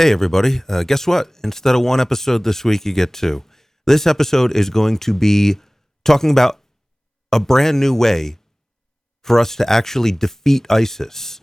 Hey, everybody. Uh, guess what? Instead of one episode this week, you get two. This episode is going to be talking about a brand new way for us to actually defeat ISIS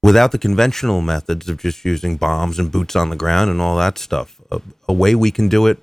without the conventional methods of just using bombs and boots on the ground and all that stuff. A, a way we can do it,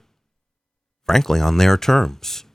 frankly, on their terms.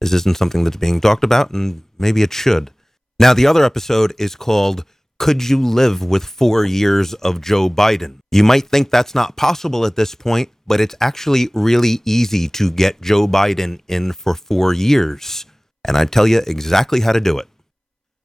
This isn't something that's being talked about, and maybe it should. Now, the other episode is called could you live with four years of Joe Biden? You might think that's not possible at this point, but it's actually really easy to get Joe Biden in for four years. And I tell you exactly how to do it.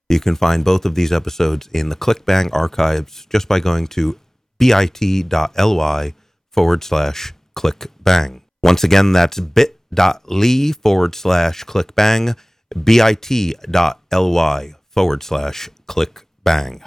You can find both of these episodes in the ClickBang archives just by going to bit.ly forward slash clickbang. Once again, that's bit.ly forward slash clickbang, bit.ly forward slash clickbang bang.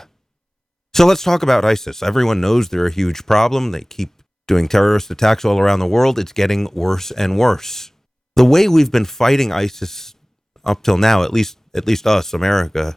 So let's talk about ISIS. Everyone knows they're a huge problem. They keep doing terrorist attacks all around the world. It's getting worse and worse. The way we've been fighting ISIS up till now, at least at least us, America,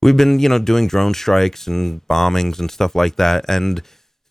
we've been, you know, doing drone strikes and bombings and stuff like that. And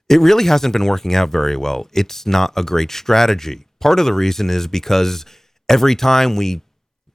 it really hasn't been working out very well. It's not a great strategy. Part of the reason is because every time we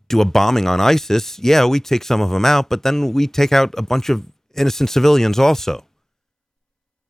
do a bombing on ISIS, yeah, we take some of them out, but then we take out a bunch of innocent civilians also.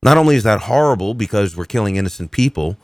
Not only is that horrible because we're killing innocent people,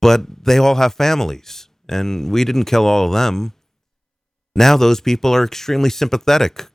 but they all have families, and we didn't kill all of them. Now those people are extremely sympathetic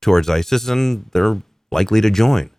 towards ISIS and they're likely to join.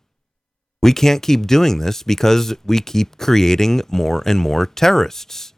We can't keep doing this because we keep creating more and more terrorists.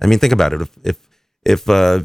I mean, think about it. If if if uh,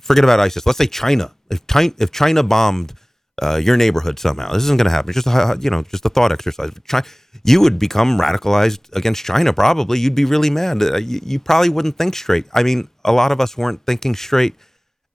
forget about ISIS. Let's say China. If China, if China bombed uh, your neighborhood somehow, this isn't going to happen. It's just a, you know, just a thought exercise. China, you would become radicalized against China. Probably, you'd be really mad. Uh, you, you, probably wouldn't think straight. I mean, a lot of us weren't thinking straight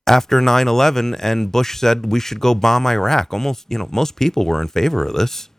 after 9-11 and Bush said we should go bomb Iraq. Almost, you know, most people were in favor of this.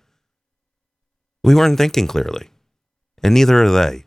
We weren't thinking clearly, and neither are they.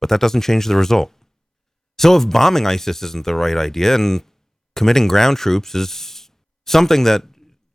But that doesn't change the result. So if bombing ISIS isn't the right idea and committing ground troops is something that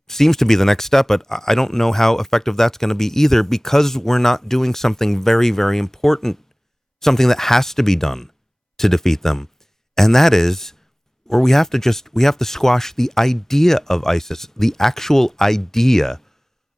seems to be the next step, but I don't know how effective that's going to be either because we're not doing something very, very important, something that has to be done to defeat them. And that is where we have to just we have to squash the idea of ISIS, the actual idea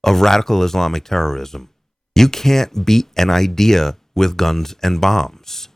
of radical Islamic terrorism. You can't beat an idea with guns and bombs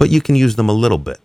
but you can use them a little bit.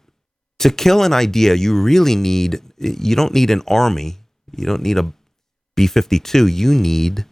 To kill an idea, you really need, you don't need an army. You don't need a B 52. You need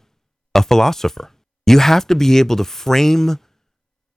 a philosopher. You have to be able to frame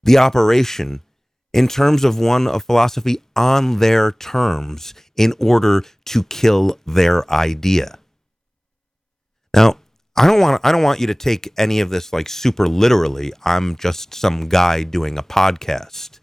the operation in terms of one of philosophy on their terms in order to kill their idea. Now, I don't want I don't want you to take any of this like super literally. I'm just some guy doing a podcast.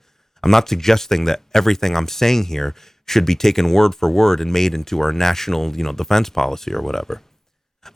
I'm not suggesting that everything I'm saying here should be taken word for word and made into our national, you know, defense policy or whatever.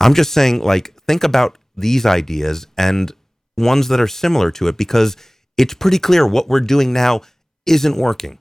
I'm just saying, like, think about these ideas and ones that are similar to it because it's pretty clear what we're doing now isn't working.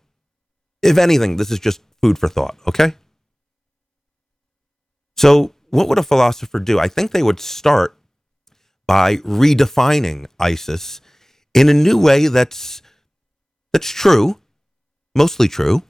If anything, this is just food for thought, okay? So, what would a philosopher do? I think they would start by redefining ISIS in a new way that's that's true, mostly true,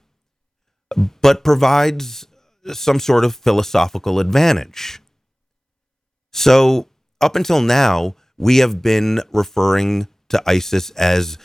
but provides some sort of philosophical advantage. So, up until now, we have been referring to ISIS as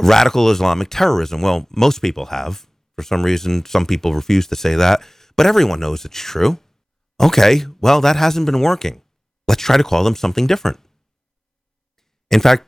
radical Islamic terrorism. Well, most people have. For some reason, some people refuse to say that, but everyone knows it's true. Okay, well, that hasn't been working. Let's try to call them something different. In fact,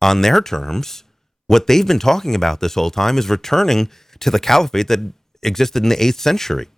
on their terms, what they've been talking about this whole time is returning to the caliphate that existed in the 8th century.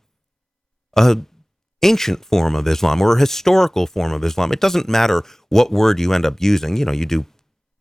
A ancient form of Islam or a historical form of Islam. It doesn't matter what word you end up using. You know, you do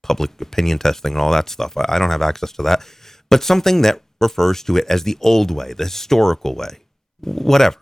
public opinion testing and all that stuff. I don't have access to that. But something that refers to it as the old way, the historical way, whatever.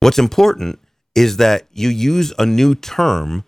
What's important is that you use a new term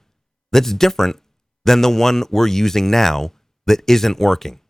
that's different than the one we're using now that isn't working.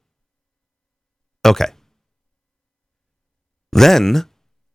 Okay. Then,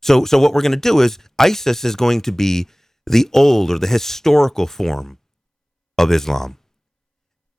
so so what we're going to do is ISIS is going to be the old or the historical form of Islam.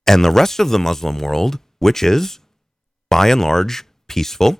And the rest of the Muslim world, which is by and large peaceful,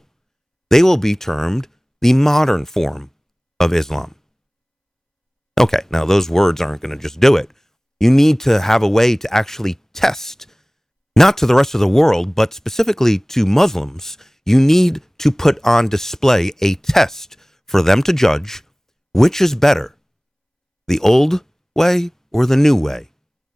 they will be termed the modern form of Islam. Okay, now those words aren't going to just do it. You need to have a way to actually test, not to the rest of the world, but specifically to Muslims. You need to put on display a test for them to judge which is better, the old way or the new way,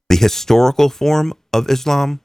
the historical form of Islam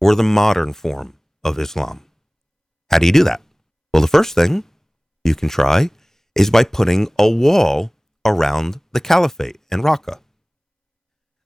or the modern form of Islam. How do you do that? Well, the first thing you can try is by putting a wall around the caliphate in Raqqa.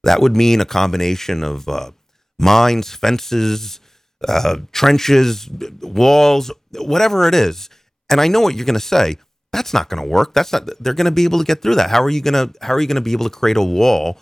That would mean a combination of uh, mines, fences, uh, trenches, walls, whatever it is. And I know what you're going to say. That's not going to work. That's not. They're going to be able to get through that. How are you going to? How are you going to be able to create a wall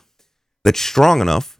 that's strong enough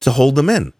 to hold them in,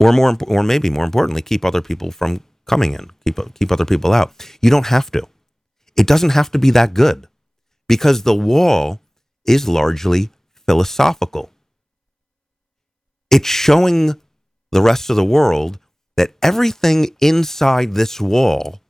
or more, or maybe more importantly, keep other people from coming in, keep keep other people out. You don't have to. It doesn't have to be that good because the wall is largely philosophical. It's showing the rest of the world that everything inside this wall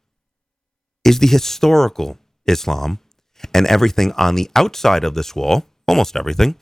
is the historical Islam, and everything on the outside of this wall, almost everything,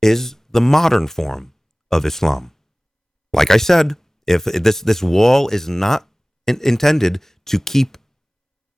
is the modern form of Islam. Like I said, if this this wall is not in, intended to keep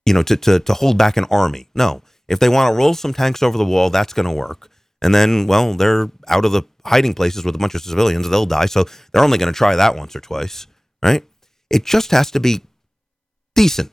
you know, to, to, to hold back an army. No. If they want to roll some tanks over the wall, that's going to work. And then, well, they're out of the hiding places with a bunch of civilians. They'll die. So they're only going to try that once or twice, right? It just has to be decent.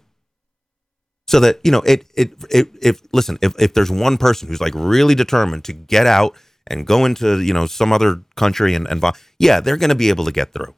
So that, you know, it, it, it, if, listen, if, if there's one person who's like really determined to get out and go into, you know, some other country and, and yeah, they're going to be able to get through.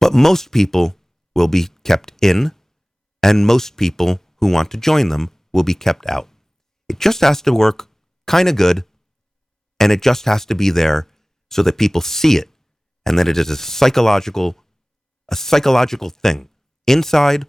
But most people will be kept in and most people who want to join them will be kept out. It just has to work kind of good, and it just has to be there so that people see it and that it is a psychological a psychological thing. Inside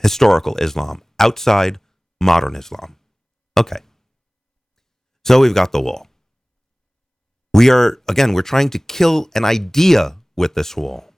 historical Islam, outside modern Islam. Okay. So we've got the wall. We are again, we're trying to kill an idea with this wall.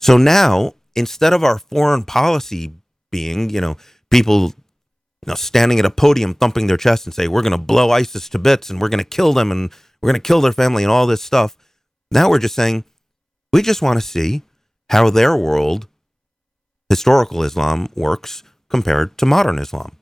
So now, instead of our foreign policy being, you know, people you know, standing at a podium thumping their chest and say, we're going to blow ISIS to bits and we're going to kill them and we're going to kill their family and all this stuff. Now we're just saying, we just want to see how their world, historical Islam, works compared to modern Islam.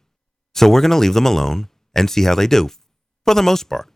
So we're going to leave them alone and see how they do for the most part.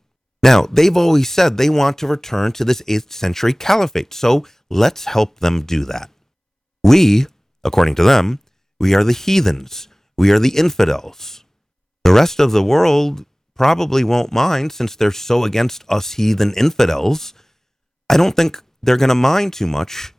Now, they've always said they want to return to this 8th century caliphate. So let's help them do that. We, according to them, we are the heathens. We are the infidels. The rest of the world probably won't mind since they're so against us heathen infidels. I don't think they're going to mind too much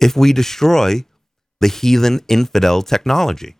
if we destroy the heathen infidel technology.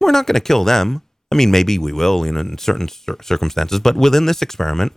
We're not going to kill them. I mean, maybe we will you know, in certain circumstances, but within this experiment,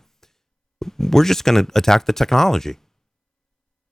we're just going to attack the technology.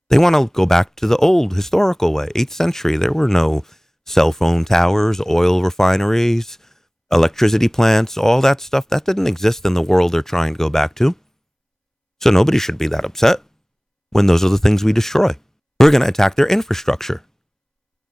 They want to go back to the old historical way, 8th century. There were no cell phone towers, oil refineries, electricity plants, all that stuff. That didn't exist in the world they're trying to go back to. So nobody should be that upset when those are the things we destroy. We're going to attack their infrastructure,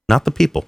not the people.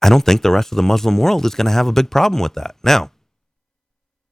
I don't think the rest of the Muslim world is going to have a big problem with that. Now,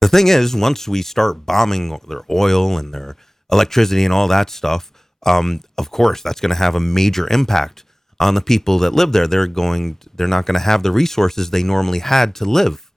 the thing is, once we start bombing their oil and their electricity and all that stuff, um, of course, that's going to have a major impact on the people that live there. They're going, they're not going to have the resources they normally had to live.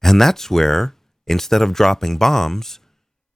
And that's where, instead of dropping bombs,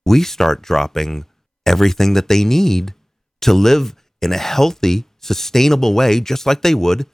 we start dropping everything that they need to live in a healthy, sustainable way, just like they would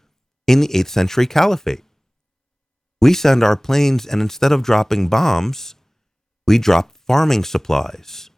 in the 8th century caliphate. We send our planes, and instead of dropping bombs, we drop farming supplies,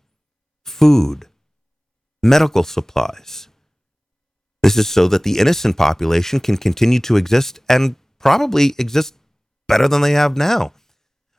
food, medical supplies this is so that the innocent population can continue to exist and probably exist better than they have now.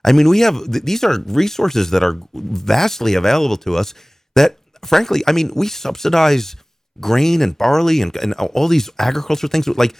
I mean, we have these are resources that are vastly available to us that, frankly, I mean, we subsidize grain and barley and, and all these agriculture things. Like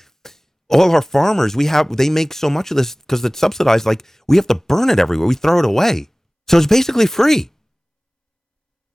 all our farmers, we have, they make so much of this because it's subsidized. Like we have to burn it everywhere. We throw it away. So it's basically free.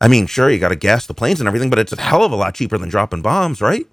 I mean, sure, you got to gas the planes and everything, but it's a hell of a lot cheaper than dropping bombs, right?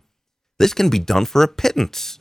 This can be done for a pittance.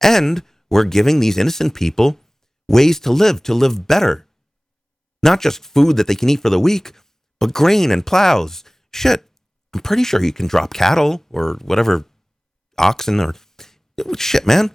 And we're giving these innocent people ways to live, to live better. Not just food that they can eat for the week, but grain and plows. Shit, I'm pretty sure you can drop cattle or whatever, oxen or shit, man.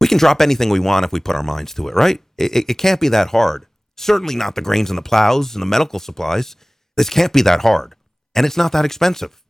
We can drop anything we want if we put our minds to it, right? It, it can't be that hard. Certainly not the grains and the plows and the medical supplies. This can't be that hard. And it's not that expensive.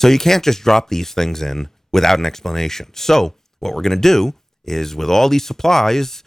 So you can't just drop these things in without an explanation. So what we're going to do is with all these supplies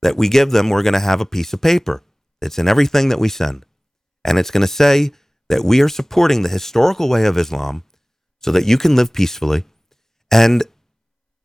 that we give them, we're going to have a piece of paper. It's in everything that we send. And it's going to say that we are supporting the historical way of Islam so that you can live peacefully and,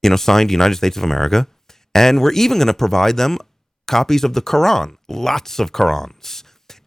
you know, signed United States of America. And we're even going to provide them copies of the Quran, lots of Qurans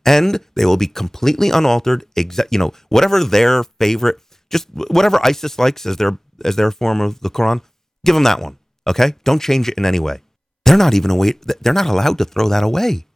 and they will be completely unaltered. Exact, you know, whatever their favorite, just whatever ISIS likes as their as their form of the Quran, give them that one. Okay, don't change it in any way. They're not even away. They're not allowed to throw that away,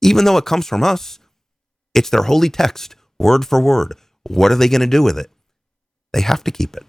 even though it comes from us. It's their holy text, word for word. What are they going to do with it? They have to keep it,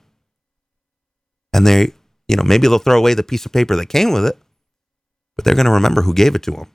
and they, you know, maybe they'll throw away the piece of paper that came with it, but they're going to remember who gave it to them.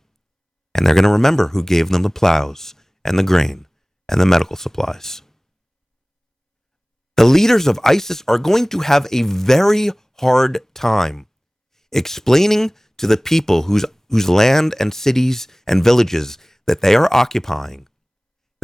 And they're going to remember who gave them the plows and the grain and the medical supplies. The leaders of ISIS are going to have a very hard time explaining to the people whose, whose land and cities and villages that they are occupying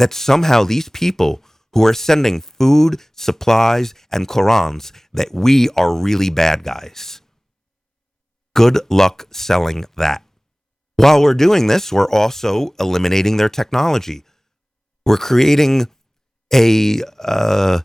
that somehow these people who are sending food, supplies, and Qurans, that we are really bad guys. Good luck selling that. While we're doing this, we're also eliminating their technology. We're creating a, uh,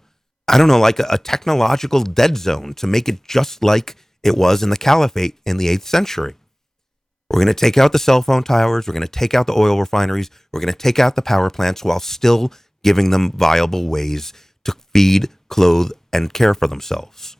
I don't know, like a, a technological dead zone to make it just like it was in the caliphate in the 8th century. We're going to take out the cell phone towers. We're going to take out the oil refineries. We're going to take out the power plants while still giving them viable ways to feed, clothe, and care for themselves.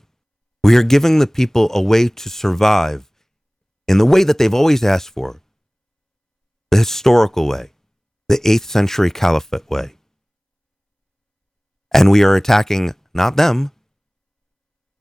We are giving the people a way to survive in the way that they've always asked for the historical way, the 8th century caliphate way. And we are attacking not them,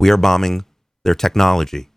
we are bombing their technology.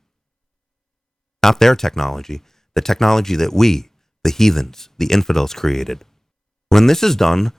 Not their technology, the technology that we, the heathens, the infidels, created. When this is done,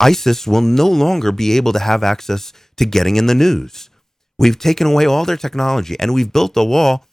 ISIS will no longer be able to have access to getting in the news. We've taken away all their technology and we've built a wall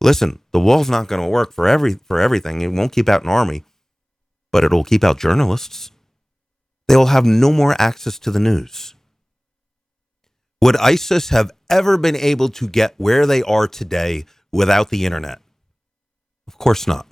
listen, the wall's not going to work for every for everything. It won't keep out an army, but it'll keep out journalists. They will have no more access to the news. Would ISIS have ever been able to get where they are today without the internet? Of course not.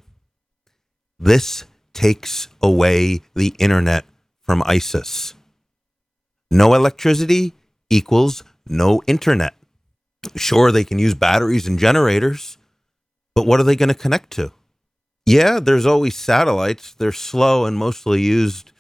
This takes away the internet from ISIS. No electricity equals no internet. Sure, they can use batteries and generators, but what are they going to connect to? Yeah, there's always satellites. They're slow and mostly used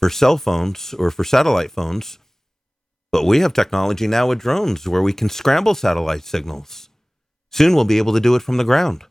for cell phones or for satellite phones. But we have technology now with drones where we can scramble satellite signals. Soon we'll be able to do it from the ground.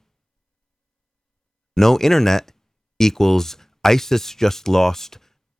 No internet equals ISIS just lost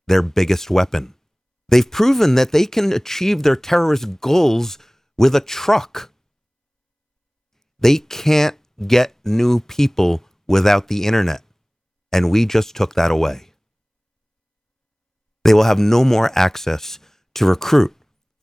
their biggest weapon. They've proven that they can achieve their terrorist goals with a truck. They can't get new people without the internet. And we just took that away. They will have no more access to recruit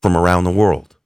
from around the world.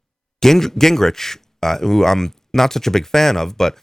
Gingrich, uh, who I'm not such a big fan of, but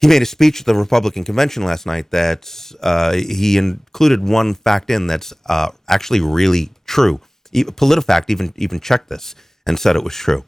he made a speech at the Republican convention last night that uh, he included one fact in that's uh, actually really true. PolitiFact even even checked this and said it was true.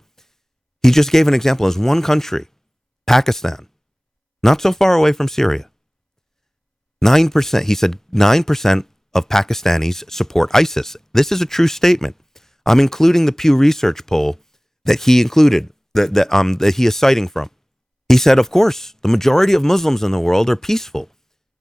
He just gave an example as one country, Pakistan, not so far away from Syria. 9%, he said 9% of Pakistanis support ISIS. This is a true statement. I'm including the Pew Research poll that he included, that, that, um, that he is citing from. He said, of course, the majority of Muslims in the world are peaceful.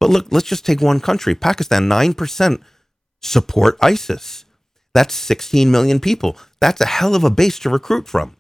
But look, let's just take one country Pakistan, 9% support ISIS. That's 16 million people. That's a hell of a base to recruit from.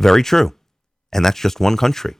Very true. And that's just one country.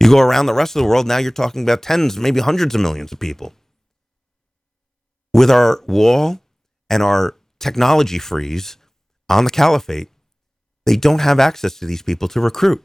You go around the rest of the world, now you're talking about tens, maybe hundreds of millions of people. With our wall and our technology freeze on the caliphate, they don't have access to these people to recruit.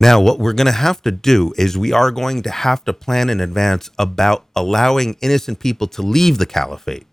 Now, what we're going to have to do is we are going to have to plan in advance about allowing innocent people to leave the caliphate.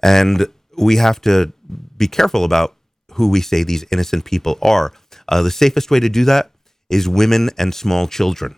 And we have to be careful about who we say these innocent people are. Uh, the safest way to do that is women and small children.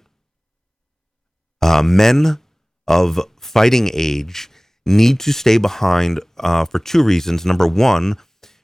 Uh, men of fighting age need to stay behind uh, for two reasons. Number one,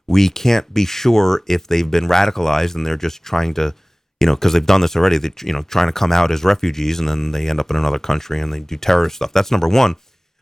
we can't be sure if they've been radicalized and they're just trying to, you know, because they've done this already, they, you know, trying to come out as refugees and then they end up in another country and they do terrorist stuff. That's number one.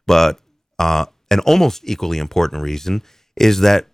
But uh, an almost equally important reason is that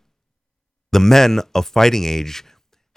the men of fighting age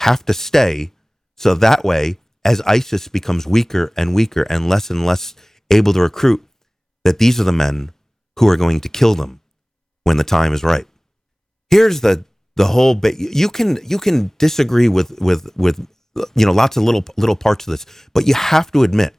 have to stay so that way as ISIS becomes weaker and weaker and less and less able to recruit, that these are the men who are going to kill them when the time is right. Here's the the whole bit. You can you can disagree with with with you know lots of little little parts of this, but you have to admit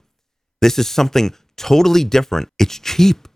this is something totally different. It's cheap.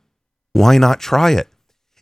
Why not try it?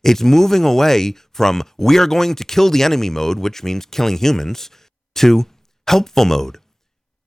It's moving away from we are going to kill the enemy mode, which means killing humans, to helpful mode.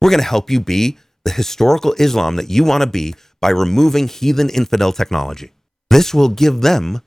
We're going to help you be the historical Islam that you want to be by removing heathen infidel technology. This will give them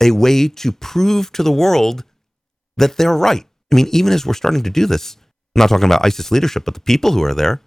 a way to prove to the world that they're right. I mean, even as we're starting to do this, I'm not talking about ISIS leadership, but the people who are there.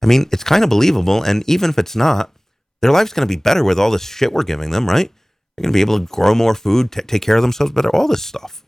I mean, it's kind of believable. And even if it's not, their life's going to be better with all this shit we're giving them, right? They're going to be able to grow more food, t- take care of themselves better, all this stuff.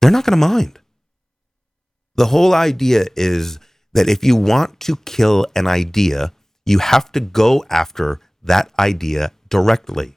They're not going to mind. The whole idea is that if you want to kill an idea, you have to go after that idea directly.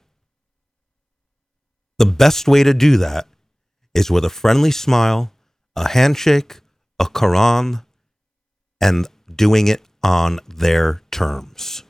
The best way to do that is with a friendly smile, a handshake, a Quran, and doing it on their terms.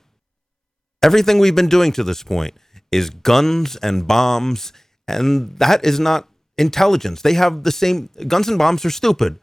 Everything we've been doing to this point is guns and bombs, and that is not intelligence. They have the same guns and bombs are stupid.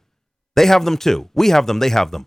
They have them too. We have them, they have them.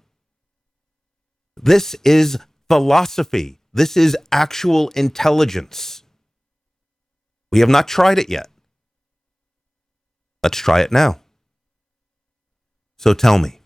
This is philosophy. This is actual intelligence. We have not tried it yet. Let's try it now. So tell me,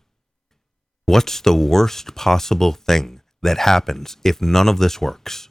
what's the worst possible thing that happens if none of this works?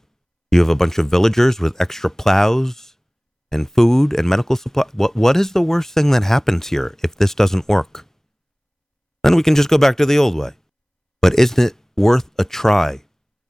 You have a bunch of villagers with extra plows and food and medical supply. What, what is the worst thing that happens here if this doesn't work? Then we can just go back to the old way. But isn't it worth a try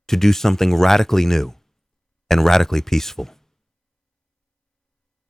to do something radically new and radically peaceful?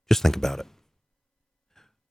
Just think about it.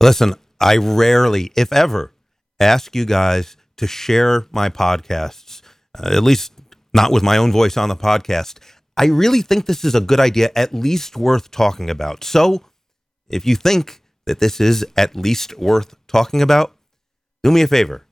Listen, I rarely, if ever, ask you guys to share my podcasts, uh, at least not with my own voice on the podcast. I really think this is a good idea, at least worth talking about. So if you think that this is at least worth talking about, do me a favor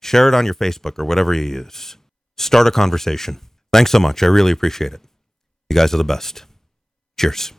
share it on your Facebook or whatever you use. Start a conversation. Thanks so much. I really appreciate it. You guys are the best. Cheers.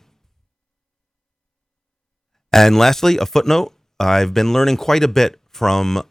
And lastly, a footnote I've been learning quite a bit from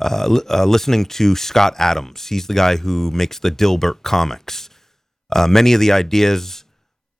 uh, uh, listening to Scott Adams. He's the guy who makes the Dilbert comics. Uh, many of the ideas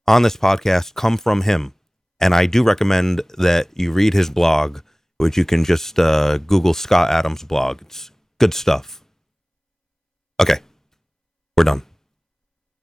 on this podcast come from him. And I do recommend that you read his blog, which you can just uh, Google Scott Adams blog. It's good stuff. Okay, we're done.